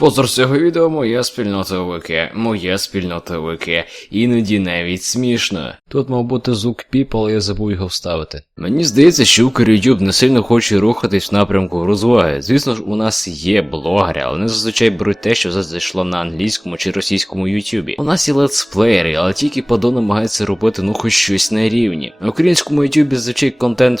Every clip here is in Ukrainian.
Спонсор цього відео моя спільнота ВК, моя спільнота ВК, іноді навіть смішно. Тут мав бути звук піп, але я забув його вставити. Мені здається, що YouTube не сильно хоче рухатись в напрямку розваги. Звісно ж, у нас є блогери, але вони зазвичай беруть те, що зайшло на англійському чи російському Ютубі. У нас є летсплеєри, але тільки падо намагається робити ну хоч щось на рівні. На українському Ютубі зазвичай контент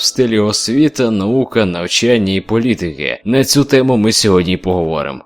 в стилі освіта, наука, навчання і політики. На цю тему ми сьогодні поговоримо.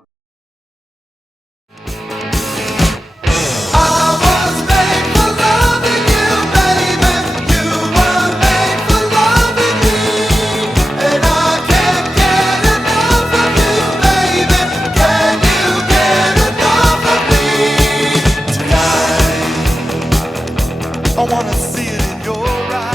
Wanna see it in your eyes.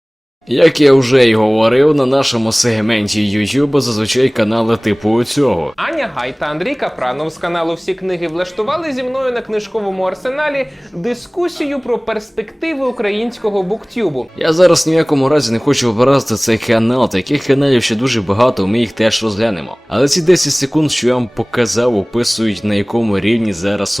Як я вже й говорив, на нашому сегменті YouTube зазвичай канали типу цього. Аня Гай та Андрій Капранов з каналу Всі книги влаштували зі мною на книжковому арсеналі дискусію про перспективи українського буктюбу. Я зараз ні в якому разі не хочу образити цей канал, таких каналів ще дуже багато, ми їх теж розглянемо. Але ці 10 секунд, що я вам показав, описують на якому рівні зараз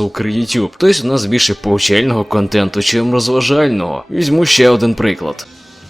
YouTube. Тобто у нас більше повчального контенту, чим розважального. Візьму ще один приклад.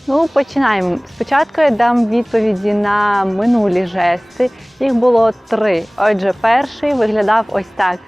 Ну, починаємо. Спочатку я дам відповіді на минулі жести. Їх було три. Отже, перший виглядав ось так.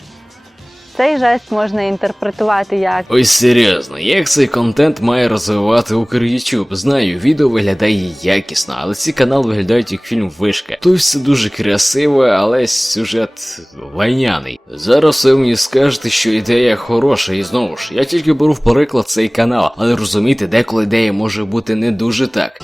Цей жест можна інтерпретувати як Ось серйозно, як цей контент має розвивати YouTube? Знаю, відео виглядає якісно, але ці канали виглядають як фільм Вишка. Тут все дуже красиво, але сюжет лайняний. Зараз ви мені скажете, що ідея хороша, і знову ж, я тільки беру в приклад цей канал, але розумієте, деколи ідея може бути не дуже так.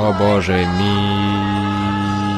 О боже мій.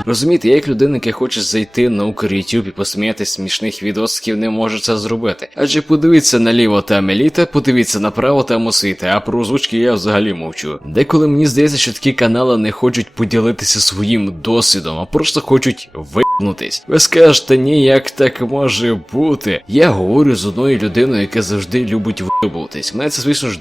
Розумієте, я як людина, яка хоче зайти на YouTube і посміятися смішних відосиків, не може це зробити. Адже подивіться наліво там еліта, подивіться направо там освіта, а про озвучки я взагалі мовчу. Деколи мені здається, що такі канали не хочуть поділитися своїм досвідом, а просто хочуть випнутись. Ви скажете, ні, як так може бути. Я говорю з одною людиною, яка завжди любить вибутись. Мене це, звісно ж,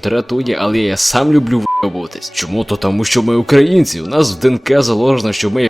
дратує, але я сам люблю вибутись. Чому то тому, що ми українці? У нас в ДНК заложено, що ми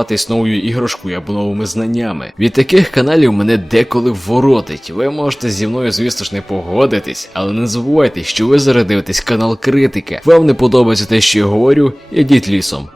попонтуватись новою іграшкою або новими знаннями. Від таких каналів мене деколи воротить. Ви можете зі мною, звісно ж, не погодитись, але не забувайте, що ви зараз дивитесь канал критики. Вам не подобається те, що я говорю, ідіть лісом.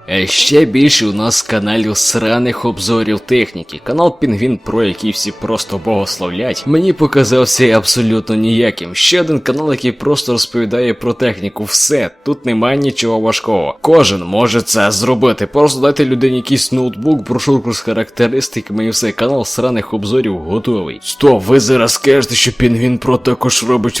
Ще більше у нас каналів сраних обзорів техніки. Канал Пінгвін Про, який всі просто богословлять, мені показався абсолютно ніяким. Ще один канал, який просто розповідає про техніку. Все, тут немає нічого важкого. Кожен може це зробити. Просто дайте людині якийсь ноутбук, брошурку з характеристиками і все. Канал сраних обзорів готовий. Стоп, ви зараз скажете, що Пінгвін Про також робить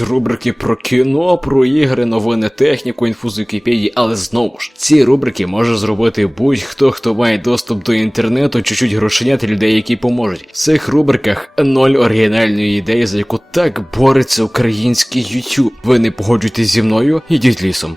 рубрики про кіно, про ігри, новини, техніку, інфу з Вікіпедії, але знову ж, ці рубрики може зробити будь-хто, хто має доступ до інтернету, чуть-чуть грошенят людей, які поможуть. В цих рубриках ноль оригінальної ідеї, за яку так бореться український YouTube. Ви не погоджуєтесь зі мною? Ідіть лісом.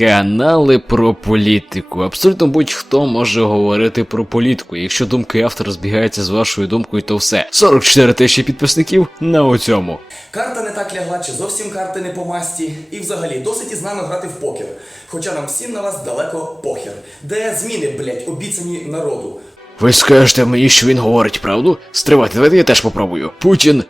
Канали про політику. Абсолютно будь-хто може говорити про політику. Якщо думки автора збігаються з вашою думкою, то все. 44 тисячі підписників на оцьому. Карта не так лягла, чи зовсім карти не по масті. І взагалі досить із нами грати в покер. Хоча нам всім на вас далеко похер. Де зміни, блять, обіцяні народу. Ви скажете мені, що він говорить правду? Стривайте, давайте я теж попробую. Путін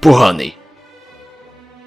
поганий.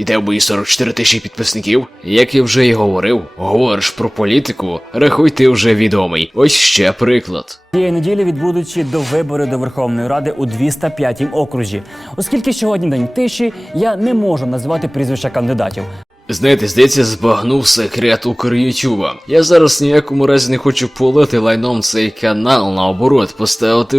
Іде де мої 44 тисячі підписників. Як я вже і говорив, говориш про політику, рахуй ти вже відомий. Ось ще приклад. Цієї неділі відбудучи до вибори до Верховної Ради у 205 окрузі. Оскільки сьогодні день тиші, я не можу назвати прізвища кандидатів. Знаєте, здається, збагнув секрет Укрютуба. Я зараз ніякому разі не хочу полити лайном цей канал, наоборот, поставити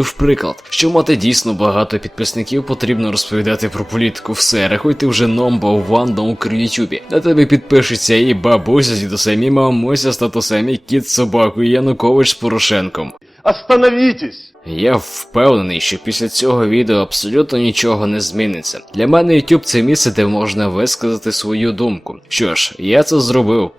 в приклад. Щоб мати дійсно багато підписників, потрібно розповідати про політику все. Рахуйте вже number one на Укрютубі. На тебе підпишеться і бабуся з дідусем, і мамуся з татусем, і кіт з собакою, і Янукович з Порошенком. Остановитесь! Я впевнений, що після цього відео абсолютно нічого не зміниться. Для мене YouTube це місце, де можна висказати свою думку. Що ж, я це зробив.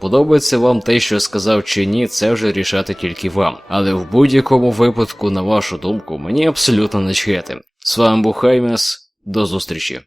Подобається вам те, що сказав чи ні, це вже рішати тільки вам. Але в будь-якому випадку, на вашу думку, мені абсолютно начхати. З вами був Хаймес, до зустрічі.